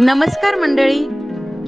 नमस्कार मंडळी.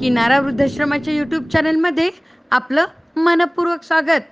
किनारा वृद्धाश्रमाच्या यूट्यूब चॅनलमध्ये आपलं मनपूर्वक स्वागत.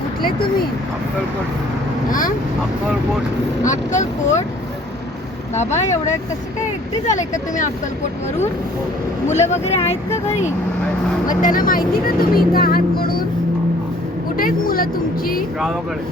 कुठले तुम्ही? अक्कलकोट. हा? अक्कलकोट. अक्कलकोट? बाबा एवढ्या कसं काय एकटे झाले का तुम्ही अक्कलकोट वरून मुलं वगैरे आहेत का घरी? मग त्यांना माहिती का तुम्ही इथं आहात म्हणून? कुठे आहेत मुलं तुमची? गावाकडे.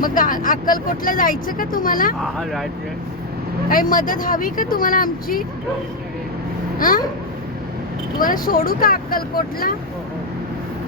मग अक्कलकोटला जायचं का तुम्हाला? काही मदत हवी का तुम्हाला आमची? हा? तुम्हाला सोडू का अक्कलकोटला?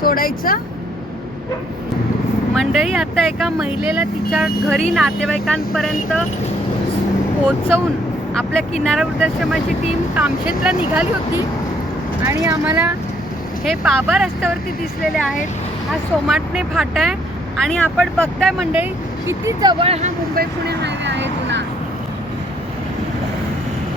सोडायचं? मंडळी आता एका महिलेला तिच्या घरी नातेवाईकांपर्यंत पोचवून आपल्या किनारा वृद्धाश्रमाची टीम कामशेतला निघाली होती. आणि आम्हाला हे बाबा रस्त्यावरती दिसलेले आहेत. हा सोमाटणे फाटा आहे. आणि आपण बघताय मंडळी किती जवळ हा मुंबई पुणे हायवे आहे जुना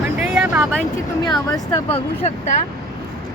म्हणजे या बाबांची तुम्ही अवस्था बघू शकता.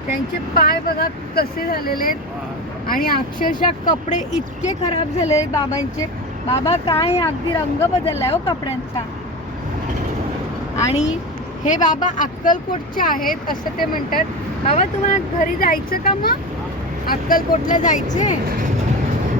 त्यांचे पाय बघा कसे झालेले आहेत. आणि अक्षरशः कपडे इतके खराब झाले आहेत बाबांचे. बाबा काय अगदी रंग बदललाय हो कपड्यांचा. आणि हे बाबा अक्कलकोटचे आहेत असं ते म्हणतात. बाबा तुम्हाला घरी जायचं का मग? अक्कलकोटला जायचे?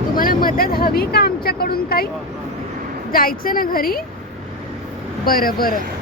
तुम्हाला मदत हवी का आमच्याकडून काही? जायचं ना घरी? बरं बरं.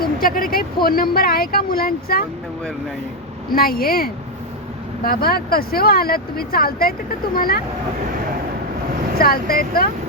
तुमच्याकडे काही फोन नंबर आहे का मुलांचा? नंबर नाही. नाहीये? बाबा कसे हो आलात तुम्ही? चालता येतं का तुम्हाला? चालता येतं?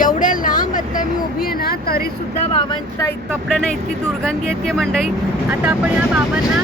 एवढ्या लांब आता मी उभी आहे ना तरी सुद्धा बाबांचा कपड्यांना इतकी दुर्गंधी येते मंडळी. आता आपण या बाबांना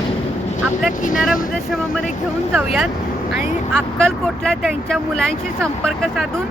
आपल्या किनारा वृद्धाश्रमामध्ये घेऊन जाऊयात आणि अक्कलकोटला त्यांच्या मुलांशी संपर्क साधून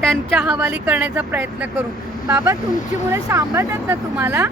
त्यांच्या हवाली करण्याचा प्रयत्न करू. बाबा तुमची मुलं सांभाळतात ना तुम्हाला?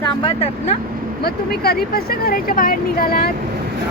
सांभाळतात ना? मग तुम्ही कधीपासून घराच्या बाहेर निघालात?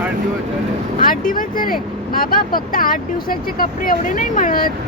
आठ दिवस झाले. आठ दिवस झाले? बाबा फक्त आठ दिवसाचे कपडे एवढे नाही म्हणत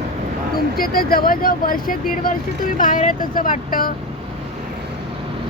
तुमचे तर जवळजवळ वर्ष दीड वर्ष तुम्ही बाहेर आहात असं वाटतं.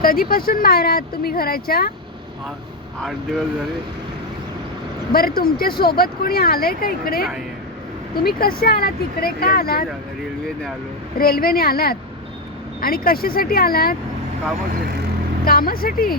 कधीपासून बाहेर आहात तुम्ही घराच्या? आठ दिवस झाले. बरं तुमच्यासोबत कोणी आलंय का इकडे. तुम्ही कसे आलात इकडे? का आलात? रेल्वेने आलो. रेल्वेने आलात. आणि कशासाठी आलात? कामच कामासाठी?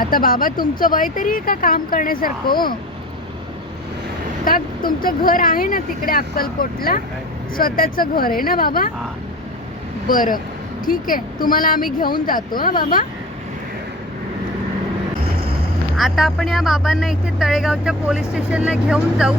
आता बाबा तुमचं वय तरी आहे का काम करण्यासारखं हो? का तुमचं घर आहे ना तिकडे अक्कलकोटला? स्वतःचं घर आहे ना बाबा. बरं. ठीक आहे. तुम्हाला आम्ही घेऊन जातो हा बाबा. आता आपण या बाबांना इथे तळेगावच्या पोलीस स्टेशनला घेऊन जाऊ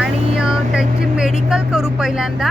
आणि त्यांची मेडिकल करू पहिल्यांदा.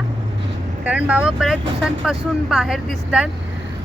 कारण बाबा बऱ्याच दिवसांपासून बाहेर दिसतात.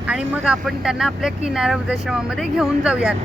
आणि मग आपण त्यांना आपल्या किनारा वृद्धाश्रमामध्ये घेऊन जाऊयात.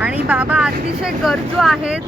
आणि बाबा अतिशय गरजू आहेत.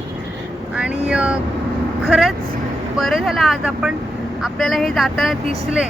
आणि खरंच बरं झालं आज आपण आपल्याला हे जाताना दिसले.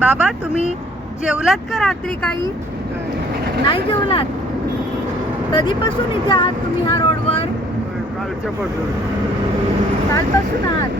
बाबा तुम्ही जेवलात का रात्री काही? नाही जेवलात? कधीपासून इथे आहात तुम्ही ह्या रोडवर? कालपासून आहात?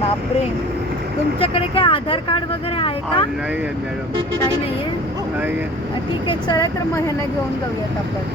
बापरे. तुमच्याकडे काय आधार कार्ड वगैरे आहे का? नाही आहे मॅडम. काही नाहीये नाही आहे. अ, ठीक आहे चला तर मग ह्यांना घेऊन जाऊयात आपण.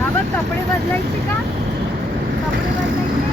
बाबा कपडे बदलायचे का? कपडे बदलायचे?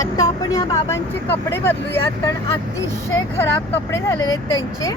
आता आपण या बाबांचे कपडे बदलूयात कारण अतिशय खराब कपडे झालेले आहेत त्यांचे.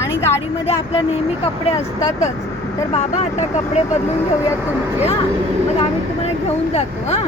आणि गाडीमध्ये आपल्या नेहमी कपडे असतातच. तर बाबा आता कपडे बदलून घेऊयात तुमचे हा. मग आम्ही तुम्हाला घेऊन जातो हा.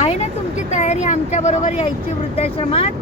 आहे ना तुमची तयारी आमच्या बरोबर यायची वृद्धाश्रमात?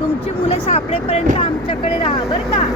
तुमची मुलं सापडेपर्यंत आमच्याकडे राहा बरं का?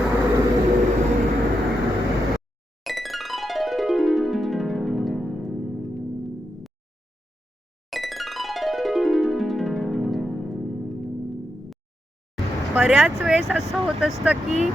बऱ्याच वेळेस असं होत असतं की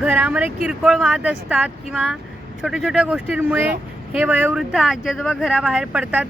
घरामध्ये किरकोळ वाद असतात किंवा छोट्या छोट्या गोष्टींमुळे हे. वयोवृद्ध आजीआजोबा घराबाहेर पडतात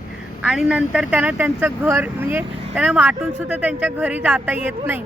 आणि नंतर त्यांना त्यांचं घर म्हणजे त्यांना वाटून सुद्धा त्यांच्या घरी जाता येत नाही.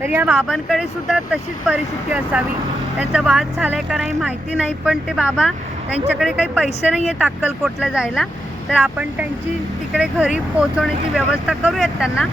तर या बाबांकडे सुद्धा तशीच परिस्थिती असावी. त्यांचा वाद झालाय का नाही माहिती नाही पण ते बाबा त्यांच्याकडे काही पैसे नाही आहेत अक्कलकोटला जायला. तर आपण त्यांची तिकडे घरी पोहोचवण्याची व्यवस्था करूयात त्यांना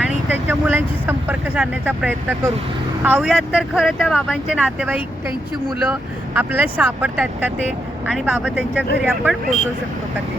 आणि त्यांच्या मुलांशी संपर्क साधण्याचा प्रयत्न करू. पाहूयात तर खरं त्या बाबांचे नातेवाईक त्यांची मुलं आपल्याला सापडतात का ते? आणि बाबा त्यांच्या घरी आपण पोचवू शकतो का ते?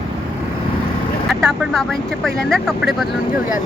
आता आपण बाबांचे पहिल्यांदा कपडे बदलून घेऊयात.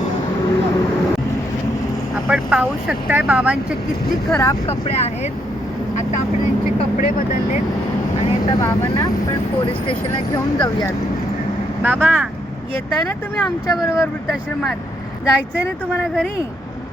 आपण पाहू शकताय बाबांचे किती खराब कपडे आहेत. आता आपण त्यांचे कपडे बदललेत आणि आता बाबांना आपण पोलीस स्टेशनला घेऊन जाऊयात. बाबा येताय ना तुम्ही आमच्याबरोबर वृद्धाश्रमात? जायचंय ना तुम्हाला घरी?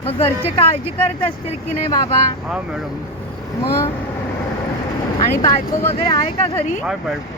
मग घरचे काळजी करत असतील की नाही बाबा? हा मॅडम. मग? आणि बायको वगैरे आहे का घरी? हाय बायको.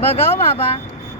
बघाव बाबा.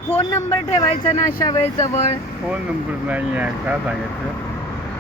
फोन नंबर ठेवायचा ना अशा वेळेजवळ? फोन नंबर नाही आहे काय सांगायचं?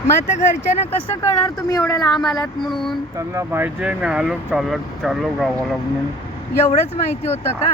मग आता घरच्यांना कसं कळणार तुम्ही एवढ्या लांब आलात म्हणून? त्यांना माहिती आहे मी आलो चालत चाललो गावाला म्हणून. एवढंच माहिती होतं का?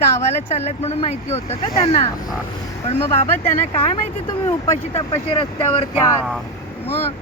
गावाला चाललात म्हणून माहिती होतं का त्यांना? हा. पण मग बाबा त्यांना काय माहिती तुम्ही उपाशी तपाशी रस्त्यावरती हा. आहात? मग?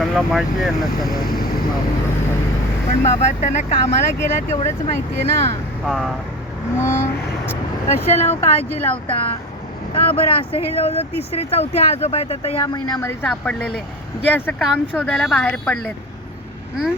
त्यांना माहिती आहे ना सगळं. पण बाबा त्यांना कामाला गेला तेवढंच माहिती आहे ना. हा. मग कशाला हो काळजी लावता? का बरं असं हे जवळजवळ तिसरे चौथे आजोबा आहेत आता ह्या महिन्यामध्ये सापडलेले जे असं काम शोधायला बाहेर पडलेत. हं?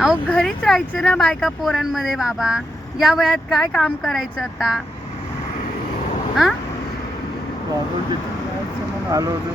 अहो घरीच राहायचं ना बायका पोरांमध्ये बाबा. या वयात काय काम करायचं आता? हां? लागल तिथे जायचं म्हणून आलो होतो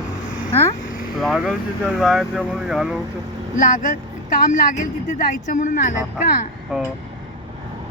हां? लागल तिथे जायचं म्हणून आलो होतो. लागल काम लागेल तिथे जायचं म्हणून आलात का? हो.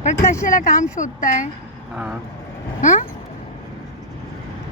पण कशाला काम शोधताय? हा. हां?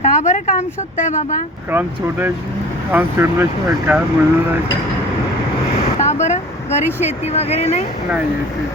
का बरं काम शोधताय बाबा? काम सोडायची काम सोडल्याशिवाय काय मिळणार आहे का? का बरं? घरी शेती वगैरे नाही? नाही आहे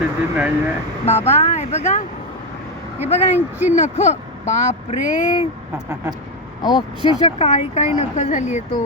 तिथे नाही आहे. बाबा हे बघा. हे बघा यांची नख. बापरे! अक्षरशः काळी काळी नख झाली आहे तो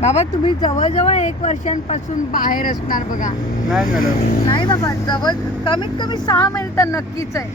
बाबा तुम्ही जवळजवळ एक वर्षांपासून बाहेर असणार बघा. नाही मॅडम. नाही बाबा जवळ कमीत कमी सहा महिने तर नक्कीच आहे.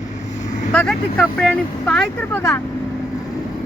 बघा ते कपडे आणि पाय तर बघा.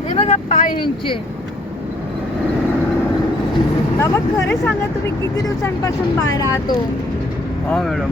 हे बघा पाय यांचे. बाबा खरे सांगा तुम्ही किती दिवसांपासून बाहेर आहात हो? हा मॅडम.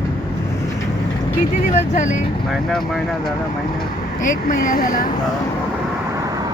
किती दिवस झाले? महिना महिना झाला महिना. एक महिना झाला. हा.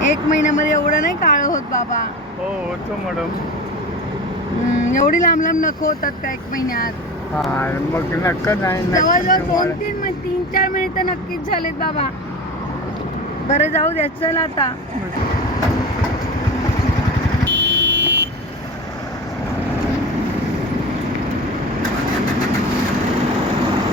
एक महिन्यामध्ये एवढं नाही काळ होत बाबा. हो होतो मॅडम एवढी लांब लांब नको होतात का एक महिन्यात? हा मग नक्क नाही जवळजवळ दोन. तीन तीन चार महिने तर नक्कीच झालेत बाबा. बरं जाऊ द्या चल आता.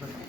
बसायची खुर्ची